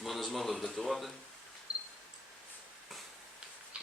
ми не змогли врятувати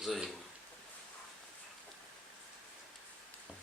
загиблих.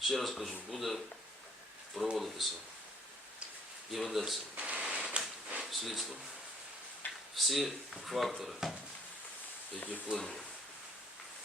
Ще раз кажу, буде проводитися і ведеться слідство. Всі фактори, які вплинули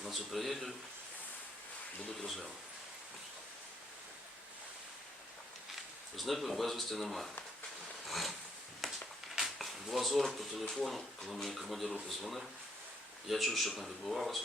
на цю трагедію, будуть розглянуті. Зниклих безвісті немає. В 2.40 по телефону, коли мені командир роти дзвонив, я чув, що там відбувалося.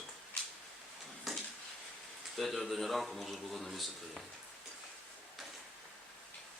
В 5 годині ранку ми вже були на місці трагедії.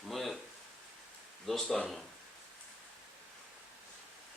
Ми до останнього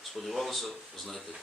сподівалися знайти,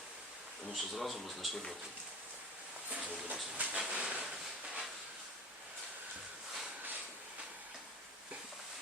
тому що зразу ми знайшли тіла.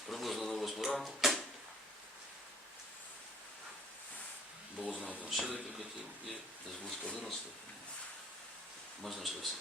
Приблизно на 8 ранку було знайдено ще декілька тіл і десь близько 11 ми знайшли всіх.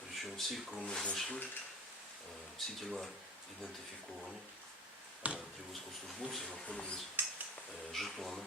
Причому всіх, кого ми знайшли, е, всі тіла ідентифіковані. Е, Три військовослужбовці знаходились е, жетони,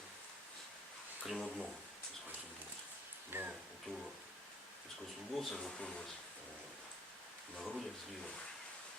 крім одного військовослужбовця. Но у того військовослужбовця знаходилось е, на грудях зліва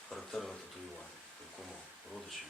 характерне татуювання, якому родичі.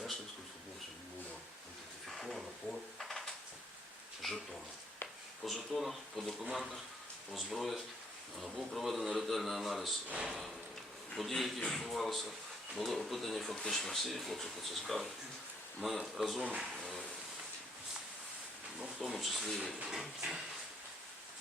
Решта військовослужбовців було ідентифіковано по жетонам. По жетонах, по документах, по зброї е, був проведений ретельний аналіз е, подій, які відбувалися. Були опитані фактично всі, хлопці про це скажуть. Ми разом, е, ну, в тому числі,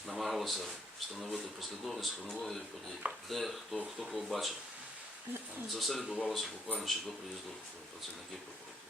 намагалися встановити послідовність, хронологію подій, де хто, хто кого бачив. Це все відбувалося буквально ще до приїзду працівників прокуратури.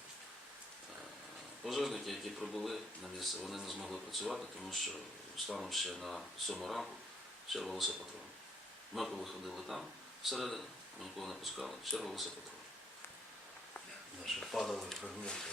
Пожежники, які прибули на місце, вони не змогли працювати, тому що станом ще на 7 ранку чергувалися патрони. Ми коли ходили там, всередині, ми нікого не пускали, чергувалися патрони. Наші падали фрагменти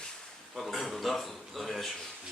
Падали да. гарячого і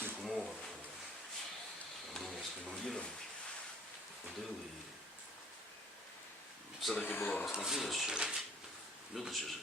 тих умовах е, ми з командиром ходили і все-таки була у нас надія, що люди ще живі.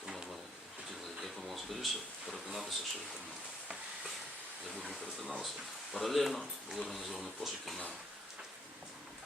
Тому ми хотіли якомога скоріше переконатися, що їх там немає. Якби ми переконалися, паралельно були організовані пошуки на м,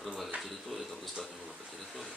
прилеглій території, там достатньо велика територія.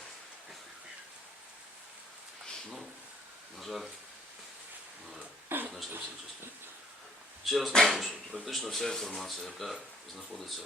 Ну, на жаль, на жаль, знайшли всі частини. Ще раз наголошую, практично вся інформація, яка знаходиться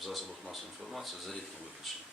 в засобах масової інформації, за рідким виключенням.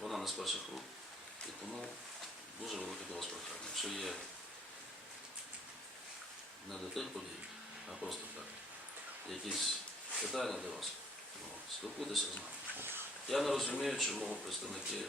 Вона не з перших рук, і тому дуже велике до вас прохання. Якщо є не до тих подій, а просто так, якісь питання до вас, ну, спілкуйтеся з нами. Я не розумію, чому представники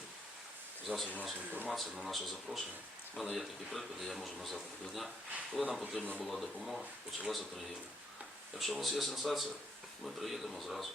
засобів масової інформації на наше запрошення. У мене є такі приклади, я можу назвати до дня. Коли нам потрібна була допомога, почалася торгівля. Якщо у вас є сенсація, ми приїдемо зразу.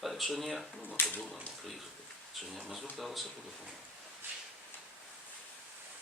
А якщо ні, ну ми подумаємо, приїхати чи ні. Ми зверталися по допомогу.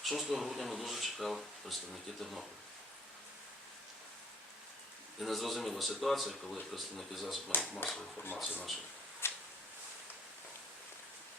6 грудня ми дуже чекали представників Тернополя. І незрозуміла ситуація, коли представники засобів масової інформації нашої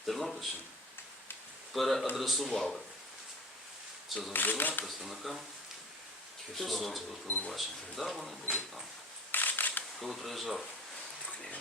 Тернопільщини переадресували це завдання представникам Херсонського телебачення. Да, вони були там. Коли приїжджав е,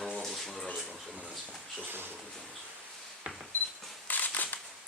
голова обласної ради пан Фомінець 6 грудня.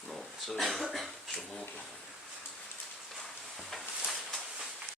Ну, це